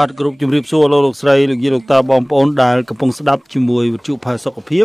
បាទគ្រប់ជំរាបសួរលោកលោកស្រីលោកយាយលោកតាបងប្អូនដែលកំពុងស្ដាប់ជាមួយវិទ្យុផាសុខភាព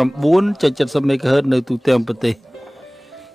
89.70 MHz នៅទូទាំងប្រទេស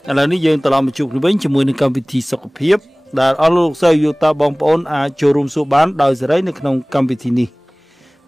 ឥឡូវនេះយើងត្រឡប់មកជួបគ្នាវិញជាមួយនឹងកម្មវិធីសុខភាពដែលអស់លោកស្រីយោតាបងប្អូនអាចចូលរួមសួរបានដោយសេរីនៅក្នុងកម្មវិធីនេះ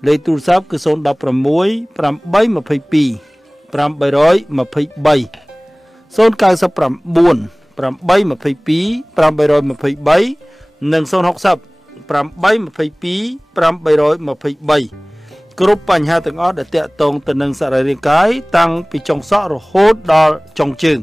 លេខទូរស័ព្ទគឺ016 822 823 099 822 823និង060 822 823គ្រប់បញ្ហាទាំងអស់ដែលតាក់ទងទៅនឹងសរីរាង្គកាយតាំងពីចុងសក់រហូតដល់ចុងជើង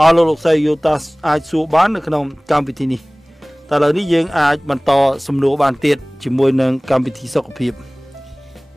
អស់លោកលោកស្រីយូតាអាចសួរបាននៅក្នុងកម្មវិធីនេះតែឥឡូវនេះយើងអាចបន្តសំណួរបានទៀតជាមួយនឹងកម្មវិធីសុខភាព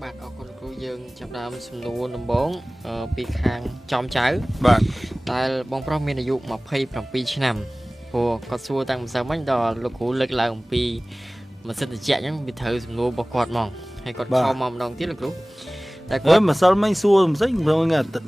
បាទអរគុណគ្រូយើងចាប់ដើមសំណួរដំបូងពីខាងចំចៅបាទដែលបងប្រុសមានអាយុ27ឆ្នាំព្រោះគាត់សួរតាំងម្សិលមិញដល់លោកគ្រូលើកឡើងអំពី ម៉ាស៊ីនត្រជាក់អញ្ចឹងវាត្រូវសំណួររបស់គាត់ហ្មងហើយគាត់ខំមកម្ដងទៀតលោកគ្រូតែគាត់ម្សិលមិញសួរមិនស្អីព្រោះថ្ងៃអាទិត្យ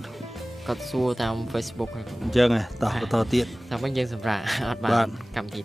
គាត់សួរតាម Facebook អញ្ចឹងហ៎តោះបន្តទៀតតាមវិញយើងសម្រាប់អត់បានកម្មវិធី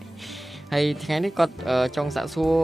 ហើយថ្ងៃនេះគាត់ចង់សាកសួរ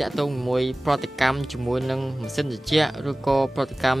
តាក់ទងជាមួយ ប្រតិកម្មជាមួយនឹងម៉ាស៊ីនត្រជាក់ឬក៏ប្រតិកម្ម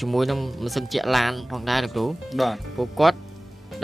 ជាមួយនឹងម៉ាស៊ីនត្រជាក់ឡានផងដែរលោកគ្រូបាទពួកគាត់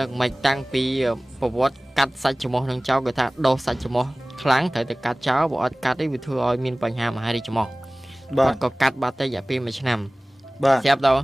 ដឹងមិនតាំងពីប្រវត្តិកាត់សាច់ច្រមុះនឹងចោលគេថាដោះសាច់ច្រមុះ ខ្លាំងត្រូវតែកាត់ចោលបើអត់កាត់ទេវាធ្វើឲ្យមានបញ្ហាមហារីកច្រមុះបាទក៏កាត់បាត់ទៅរយៈពេល1ឆ្នាំបាទស្រាប់ដល់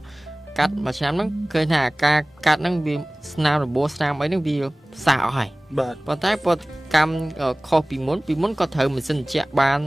កាត់មួយឆ្នាំហ្នឹងឃើញថាការកាត់ហ្នឹងវាស្នាមរបួសស្នាមអីហ្នឹងវាសះអស់ហើយបាទប៉ុន្តែប្រតិកម្មខុសពីមុនពីមុនក៏ត្រូវម៉ាស៊ីនត្រជាក់បាន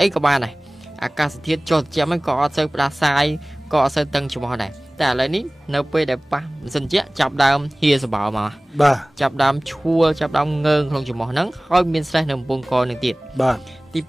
អីក៏បានដែរអាកាសធាតុចុះត្រជាក់ហ្នឹងក៏អត់សូវផ្ដាសាយក៏អត់សូវតឹងច្រមុះដែរ តែឥឡូវនេះនៅពេលដែលប៉ះម៉ាស៊ីនជាចាប់ដើមហៀសបោមកបាទចាប់ដើមឈួលចាប់ដើមងើងក្នុងច្រមុះហ្នឹងហើយមានស្រេះនៅកំពង់កនឹងទៀតបាទទី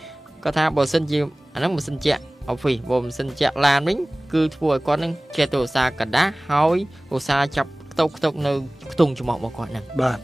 2គាត់ថាបើសិនជាអាហ្នឹងម៉ាស៊ីនជា office បើម៉ាស៊ីនជាឡានវិញគឺធ្វើឲ្យគាត់នឹងចេះទៅឧស្សាហ៍កដាស់ហើយឧស្សាហ៍ចាប់ខ្តុកខ្តុកនៅខ្ទង់ច្រមុះរបស់គាត់ហ្នឹងបាទ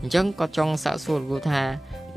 អញ្ចឹងគាត់ចង់សាកសួរលោកថា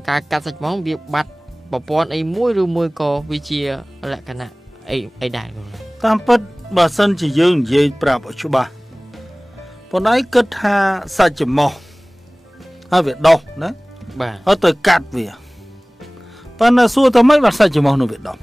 ការកាត់សាច់ម៉ងវាបាត់ប្រព័ន្ធអីមួយឬមួយក៏វាជាលក្ខណៈអីអីដែរ តាមពិតបើសិនជាយើងនិយាយប្រាប់ឲ្យច្បាស់ប៉ុន្តែគិតថាសាច់ច្រមុះហើយវាដោះណាបាទហើយទៅកាត់វាប៉ុន្តែសួរតើម៉េចបានសាច់ច្រមុះនោះវាដោះ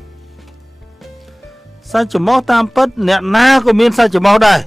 សាច់ច្រមុះតាមពិតអ្នកណាក៏មានសាច់ច្រមុះដែរ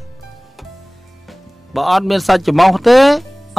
បើអត់មានសាច់ច្រមុះទេ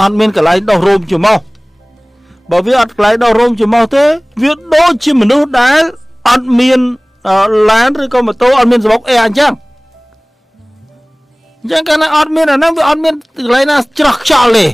អត់មានកន្លែងដោះរោមច្រមុះបើវាអត់កន្លែងដោះរោមច្រមុះទេ វាដូចជាមនុស្សដែលអត់មាន ឡានឬក៏ម៉ូតូអត់មានសម្បុកអេអញ្ចឹងអញ្ចឹងកាលណាអត់មានអាហ្នឹងវាអត់មានកន្លែងណាច្រោះខ្យល់ទេ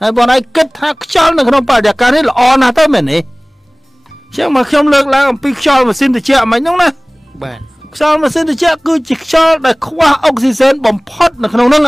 ហើយបងឯងគិតថាខ្យល់នៅក្នុងបរិយាកាសនេះល្អណាស់ទៅមែនទេចឹងមកខ្ញុំលើកឡើងអំពីខ្យល់ម៉ាស៊ីនត្រជាក់មិញហ្នឹងណាបាទខ្យល់ម៉ាស៊ីនត្រជាក់គឺជាខ្យល់ដែលខ្វះអុកស៊ីសែនបំផុតនៅក្នុងហ្នឹង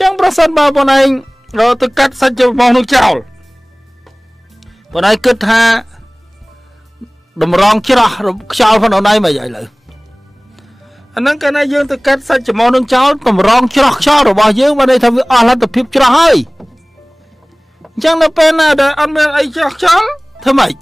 ចឹងប្រសិនបើបងឯងរកទៅកាត់សាច់របស់នោះចោលបងឯងគិតថា តម្រងច្រោះខ្យល់ផងណៃមកឥឡូវអាហ្នឹងកាលណាយើងទៅកាត់សាច់ច្រមុះនឹងចោលតម្រងច្រោះខ្យល់របស់យើងបានន័យថាវាអស់លទ្ធភាពច្រោះហើយអញ្ចឹងនៅពេលណាដែលអត់មានអីច្រោះខ្យល់ធ្វើម៉េច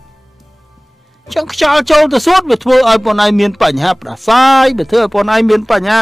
ចឹងខ្យល់ចូលទៅសួតវាធ្វើឲ្យប៉ុនឯងមានបញ្ហាផ្ដាសាយវាធ្វើឲ្យប៉ុនឯងមានបញ្ហា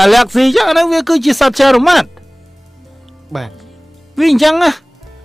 អាឡែកស៊ីចឹងអាហ្នឹងវាគឺជាសត្វចរមាត់បាទវាអញ្ចឹងណា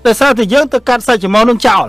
តែសារតែយើងទៅកាត់សាច់ច្រមុះនឹងចោល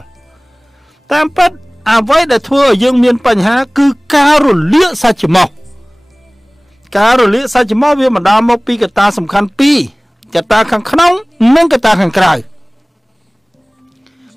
តាមពិត អ្វីដែលធ្វើឲ្យយើងមានបញ្ហា គឺការរលាកសាច់ច្រមុះការរលាកសាច់ច្រមុះវាបណ្ដាលមកពីកត្តាសំខាន់ពីរកត្តាខាងក្នុង និងកត្តាខាងក្រៅ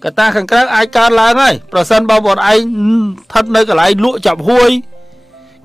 កត្តាខាងក្រៅអាចកើតឡើងហើយប្រសិនបើបងឯងស្ថិតនៅកន្លែងលក់ចាប់ហួយ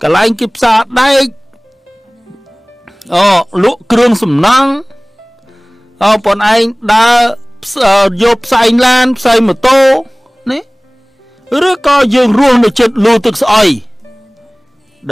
កន្លែងគេផ្សារដែកអូលក់គ្រឿងសំណង់អូបងឯងដើរយកផ្សែងឡានផ្សែងម៉ូតូនេះ ឬក៏យើងរស់នៅចិត្តលូទឹកស្អុយ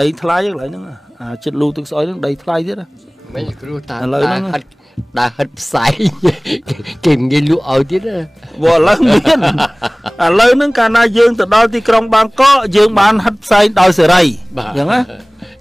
ដីថ្លៃកន្លែងហ្នឹងអាចិត្តលូទឹកស្អុយហ្នឹងដីថ្លៃទៀតណាមិនគ្រូតាឥឡូវហ្នឹងដើរហិតផ្សាយគេងាយលក់ឲ្យទៀតណាបើឥឡូវមានឥឡូវហ្នឹងកាលណាយើងទៅដល់ទីក្រុងបាងកកយើងបានហិតផ្សាយដោយសេរីអញ្ចឹងណា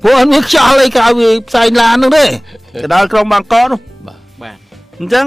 ព្រោះអត់មានខ្យល់អីក្រៅវាផ្សាយឡានហ្នឹងទេទៅដល់ក្រុងបាងកកនោះបាទបាទអញ្ចឹង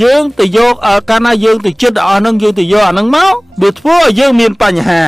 យើងទៅយកកាលណាយើងទៅចិត្តអស់ហ្នឹងយើងទៅយកអាហ្នឹងមកវាធ្វើឲ្យយើងមានបញ្ហា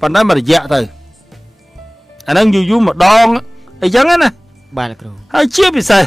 ប៉ុន្តែមួយរយៈទៅអាហ្នឹងយូរយូរម្ដងអីចឹងណាបាទគ្រូហើយជាពិសេស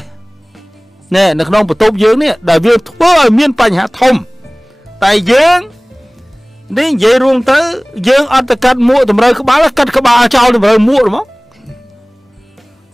ណែនៅក្នុងបន្ទប់យើងនេះដែលវាធ្វើឲ្យមានបញ្ហាធំតែយើងនេះនិយាយរួមទៅយើងអត់ទៅកាត់មួកតម្រូវក្បាលកាត់ក្បាលចោលតម្រូវមួកហ្មង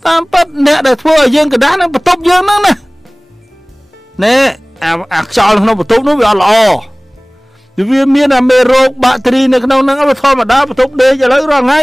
តាមពិតអ្នកដែលធ្វើឲ្យយើងកដាស់នឹងបន្ទប់យើងហ្នឹងណាណែ អាអាខ្យល់ក្នុងបន្ទប់នោះវាអត់ល្អវាមានអាមេរោគបាក់តេរីនៅក្នុងហ្នឹងវាធម្មតាបន្ទប់ដេកឥឡូវរាល់ថ្ងៃ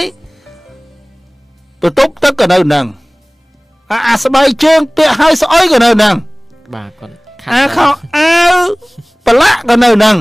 បន្ទប់ទឹកក៏នៅហ្នឹងអាអាស្បែកជើងពាក់ហើយស្អុយក៏នៅហ្នឹងបាទគាត់ខាអាខោអាវប្រឡាក់ក៏នៅហ្នឹង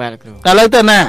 បាទគ្រូឥឡូវទៅណា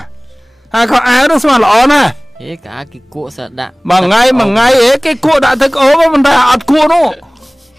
អាខោអាវនោះស្មានល្អណាស់ហេកាគេគក់សដាក់មួយថ្ងៃមួយថ្ងៃអេគេគក់ដាក់ទឹកអូបមិនថាអត់គក់នោះ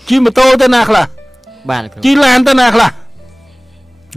ជិះម៉ូតូទៅណាខ្លះបាទគ្រូជិះឡានទៅណាខ្លះ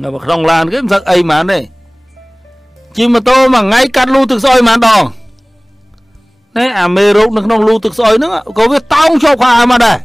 នៅក្នុងឡានគេមិនសឹកអីហ្មងទេជិះម៉ូតូមួយថ្ងៃកាត់លូទឹកស្អុយហ្មងដងណែអាមេរោគនៅក្នុងលូទឹកស្អុយហ្នឹងក៏វាតោងជាប់ខោអាវមកដែរ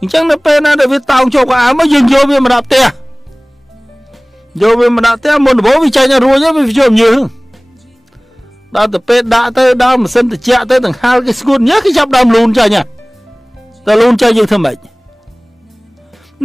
អញ្ចឹងនៅពេលណាដែលវាតោងជាប់ខោអាវមកយើងយកវាមកដាក់ផ្ទះយកវាមកដាក់ផ្ទះមុនដំបូងវាចេញឲ្យរួចហើយវាជាប់យើងដល់ទៅពេលដាក់ទៅដល់ម៉ាស៊ីនត្រជាក់ទៅដង្ហាលគេស្ងួតញ៉ាគេចាប់ដើមលូនចាញ់ហ่ะតែលូនចាញ់យើងធ្វើម៉េច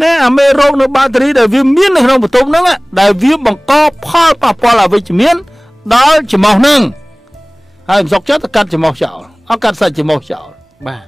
ណែអាមេរោគនៅបាក់តេរីដែលវាមាននៅក្នុងបន្ទប់ហ្នឹងដែលវាបង្កផលប៉ះពាល់អវិជ្ជមានដល់ច្រមុះហ្នឹងហើយមិនសុកចិត្តទៅកាត់ច្រមុះចោលអត់កាត់សាច់ច្រមុះចោលបាទ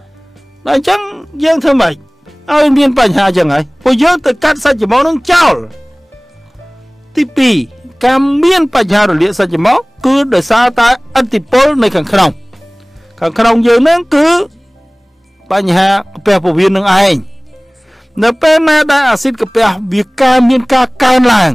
ដល់អញ្ចឹងយើងធ្វើម៉េចឲ្យមានបញ្ហាចឹងហើយព្រោះយើងទៅកាត់សាច់ច្រមុះហ្នឹងចោលទី2ការមានបញ្ហារលាកសាច់ច្រមុះគឺដោយសារតែអតិពលនៃខាងក្នុងខាងក្នុងយើងហ្នឹងគឺបញ្ហាកាពះពោះវៀននឹងឯង នៅពេលណាដែលអាស៊ីតកាពះវាកើនមានការកើនឡើង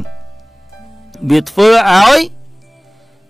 វាធ្វើឲ្យ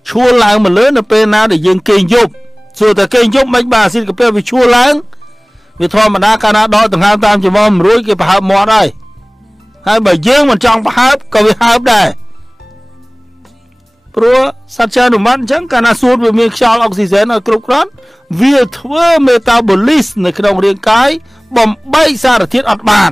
ឈួលឡើងមកលើនៅពេលណាដែលយើងគេងយប់សួរតែគេងយប់មិនបានអាស៊ីតកាពះវាឈួលឡើងវាធម្មតាកាលណាដកដង្ហើមតាមច្រមុះមិនរួចគេប្រហើបមាត់ហើយហើយបើយើងមិនចង់ប្រហើបក៏វាហើបដែរ ព្រោះសត្វចានុម័តអញ្ចឹងកាលណាសួតវាមានខ្យល់អុកស៊ីហ្សែនឲ្យគ្រប់គ្រាន់វាធ្វើមេតាបូលីសនៅក្នុងរាងកាយបំបែកសារធាតុអត់បាន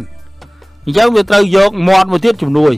អញ្ចឹងវាត្រូវយកមាត់មួយទៀតជំនួយ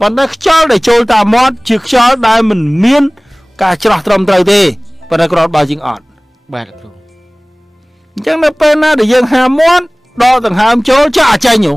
ប៉ុន្តែខ្យល់ដែលចូលតាមមាត់ជាខ្យល់ដែលមិនមាន ការច្រោះត្រឹមត្រូវទេប៉ុន្តែគ្រាន់បើជាងអត់បាទគ្រូអញ្ចឹងនៅពេលណាដែលយើងហាមាត់ដកដង្ហើមចូលចាក់ចេញហ៎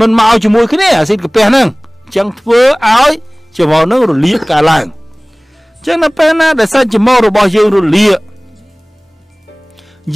មិនមកជាមួយគ្នាអាស៊ីតកាពះហ្នឹងអញ្ចឹងធ្វើឲ្យ ច្រមុះហ្នឹងរលាកកាលឡើងអញ្ចឹងនៅពេលណាដែលសាច់ច្រមុះរបស់យើងរលាក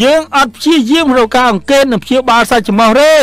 យើងអត់ព្យាយាមក្នុងការអង្កេតនិងព្យាបាលសាច់ច្រមុះទេ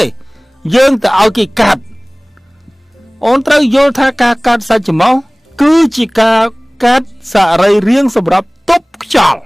យើងទៅឲ្យគេកាត់អូនត្រូវយល់ថាការកាត់សាច់ច្រមុះគឺជាការកាត់សរីរាង្គសម្រាប់ទប់ខ្យល់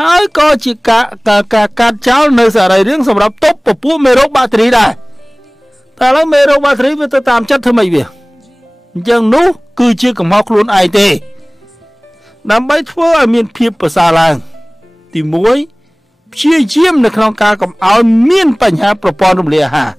ហើយក៏ជាការការការកាត់ចោលនៅសរីរាង្គសម្រាប់ទប់ពពួកមេរោគបាក់តេរីដែរតែឥឡូវមេរោគបាក់តេរីវាទៅតាមចិត្តធ្វើម៉េចវា អញ្ចឹងនោះ គឺជាកំហុសខ្លួនឯងទេ ដើម្បីធ្វើឲ្យមានភាពប្រសើរឡើង ទី1ព្យាយាមនៅក្នុងការកុំឲ្យមានបញ្ហាប្រព័ន្ធរំលាយអាហារ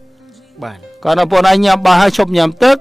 បាទគាត់នៅបងឯងញ៉ាំបាយហើយឈប់ញ៉ាំទឹក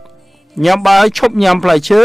ញ៉ាំបាយហើយឈប់ញ៉ាំផ្លែឈើ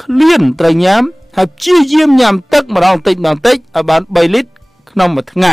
ឃ្លានត្រូវញ៉ាំហើយព្យាយាមញ៉ាំទឹកម្ដងតិចម្ដងតិចឲ្យបាន3លីត្រក្នុងមួយថ្ងៃ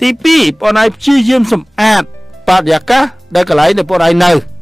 ទី2បងឯងព្យាយាមសម្អាតបរិយាកាសដែលកន្លែងដែលបងឯងនៅ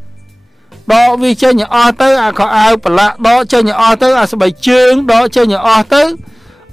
ដកវាចេញឲ្យអស់ទៅអាខោអាវប្រឡាក់ដកចេញឲ្យអស់ទៅអាស្បែកជើងដកចេញឲ្យអស់ទៅ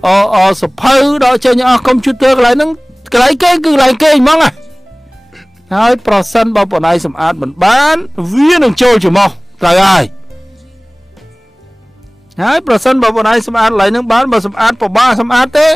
អអសភៅដកចេញឲ្យអស់កុំព្យូទ័រកន្លែងហ្នឹងកន្លែងគេគឺកន្លែងគេហ្មងណាហើយប្រសិនបើបងឯងសម្អាតមិនបាន វានឹងចូលច្រមុះត្រូវហើយហើយប្រសិនបើបងឯងសម្អាតកន្លែងហ្នឹងបានបើសម្អាតពិបាកសម្អាតទេ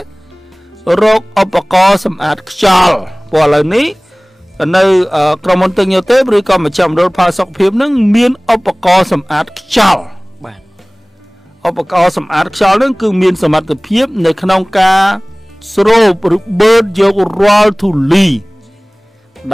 រកឧបករណ៍សម្អាតខ្យល់ព្រោះឥឡូវនេះ នៅអឺក្រុមហ៊ុនទឹកញើទេឬក៏មជ្ឈមណ្ឌលផលសុខភាពហ្នឹងមានឧបករណ៍សម្អាតខ្យល់បាទឧបករណ៍សម្អាតខ្យល់ហ្នឹងគឺមានសមត្ថភាព នៅក្នុងការស្រូបឬបឺតយករាល់ធូលី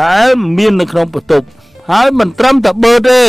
ដែលមាននៅក្នុងបន្ទប់ហើយមិនត្រឹមតែបឺតទេ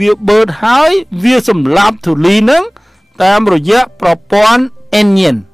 វាបឺតហើយវាសម្លាប់ធូលីហ្នឹងតាមរយៈប្រព័ន្ធ anion anion ហ្នឹ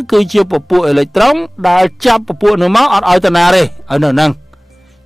ងគឺជាពពួកអេឡិចត្រុងដែលចាប់ពពួកហ្នឹងមកអត់ឲ្យតាណាទេឲ្យនៅហ្នឹង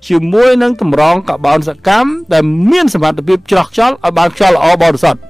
ជាមួយនឹងតម្រងកាបូនសកម្មដែលមានសមត្ថភាពច្រោះខ្យល់ឲ្យបានខ្យល់ល្អបរិសុទ្ធ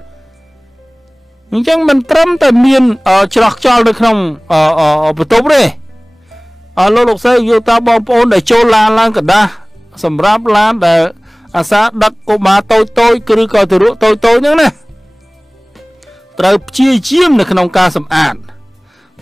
អញ្ចឹងមិនត្រឹមតែមានអឺច្រោះខ្យល់នៅក្នុងអឺអឺបន្ទប់ទេ អរលោកលោកស្រីយកតាបងប្អូនដែលចូលឡានឡើងกระដាស់សម្រាប់ឡានដែលអាសាដឹកកុមារតូចតូចឬក៏ទារកតូចតូចហ្នឹងណាត្រូវព្យាយាមនៅក្នុងការសម្អាត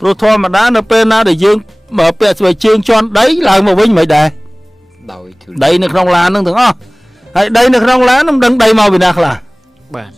ព្រោះធម្មតានៅពេលណាដែលយើងបើពាក់ស្បែកជើងជន់ដីឡើងមកវិញមិនដែរដោយធូលីដីនៅក្នុងឡានហ្នឹងទាំងអស់ហើយដីនៅក្នុងឡានមិនដឹងដីមកពីណាខ្លះបាទ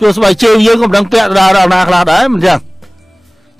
ជួស្បែកជើងយើងក៏មិនដឹងពាក់ដល់ដល់ណាខ្លះដែរមិនចឹង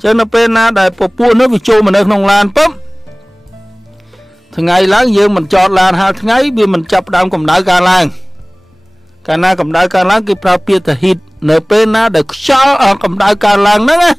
ចឹងនៅពេលណាដែលពពួកនោះវាចូលមកនៅក្នុងឡានปุ๊បថ្ងៃឡើងយើងមិនចតឡានហាលថ្ងៃវាមិនចាប់ដើមកម្ដៅការឡើងកាលណាកម្ដៅការឡើងគេប្រើពាក្យថា heat នៅពេលណាដែលខ្យល់កម្ដៅការឡើងហ្នឹងណា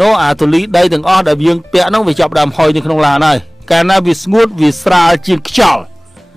នោះអាទូលីដីទាំងអស់ដែលយើងពាក់ហ្នឹងវាចាប់ដើមហុយនៅក្នុងឡានហើយកាលណាវាស្ងួតវាស្រាលជាងខ្យល់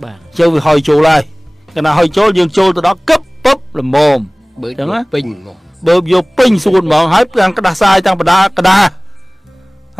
បាទជើវាហុយចូលហើយកាលណាហុយចូលយើងចូលទៅដល់កឹបពឹបល្មមបើចឹងពេញហ្មងបើយកពេញសួនហ្មងហើយទាំងក្តាស់សាយទាំងបដាក្តាស់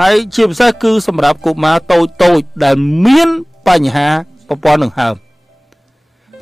ហើយជាពិសេសគឺសម្រាប់កុមារតូចតូចដែលមានបញ្ហាប្រព័ន្ធដង្ហើម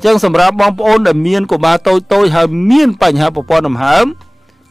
ចឹងសម្រាប់បងប្អូនដែលមានកុមារតូចតូចហើយមានបញ្ហាប្រព័ន្ធដង្ហើម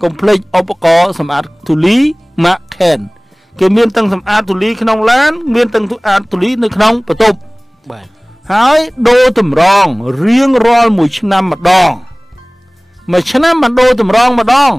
កុំភ្លេចឧបករណ៍សម្អាតទូលី Mac Ken គេមានទាំងសម្អាតទូលីក្នុងឡាន មានទាំងសម្អាតទូលីនៅក្នុងបន្ទប់បាទហើយដូរតម្រងរៀងរាល់មួយឆ្នាំម្ដងមួយឆ្នាំមកដូរតម្រងម្ដង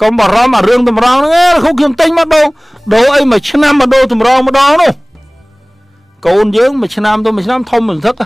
កុំបារម្ភអារឿងតម្រងហ្នឹងខុសខ្ញុំទិញមកដូរដូរអីមួយឆ្នាំមកដូរតម្រងម្ដងនោះកូនយើងមួយឆ្នាំទៅមួយឆ្នាំធំមិនសឹក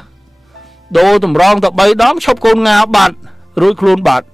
ដូរតម្រងទៅ3ដងឈប់កូនងាបាត់រួចខ្លួនបាត់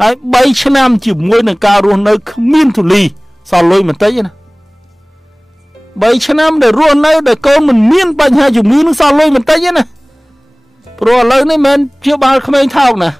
ហើយ3ឆ្នាំជាមួយនឹងការរស់នៅគ្មានទូលី សល់លុយបន្តិចណា3ឆ្នាំដែលរស់នៅដែលកូនមិនមានបញ្ហាជំងឺនឹងសល់លុយបន្តិចណាព្រោះឥឡូវនេះមិនជាបាលក្មេងថោកណា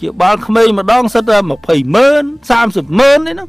ជាបាល់ក្មេងម្ដងសិតតែ20ម៉ឺន30ម៉ឺននេះណា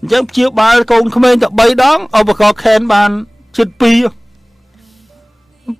អញ្ចឹងព្យាបាលកូនក្មេងតែ3ដងឧបករណ៍ខេនបានជិត2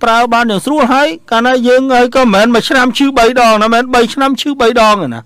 ប្រើបានយ៉ាងស្រួលហើយកាលណាយើងហើយក៏មិនមែនមួយឆ្នាំឈឺ3ដងណាមិនមែន3ឆ្នាំឈឺ3ដងទេណា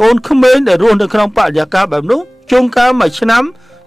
កូនក្មេងដែលរស់នៅក្នុងបរិយាកាសបែបនោះជុំកើមួយឆ្នាំ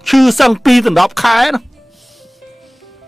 ឈឺសឹង2ដល់10ខែណា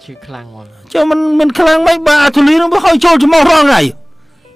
ឈឺខ្លាំងមកចុះមិនមិនខ្លាំងមិនបើអាទូលីនឹងវាហើយចូលច្រមុះរាល់ថ្ងៃ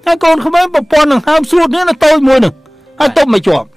ហើយកូនក្មេងប្រព័ន្ធនឹងហើមស្រួតនេះតូចមួយនឹងហើយតុបមិនជាប់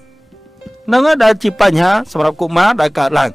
ហ្នឹងដែលជាបញ្ហាសម្រាប់កុមារដែលកើតឡើង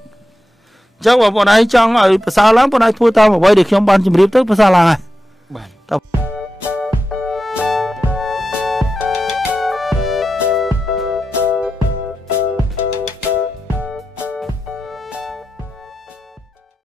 អញ្ចឹងបងប្អូនឯងចង់ឲ្យប្រសើរឡើងបងឯងធ្វើតាមអ្វីដែលខ្ញុំបានជម្រាបទៅប្រសើរឡើងហើយ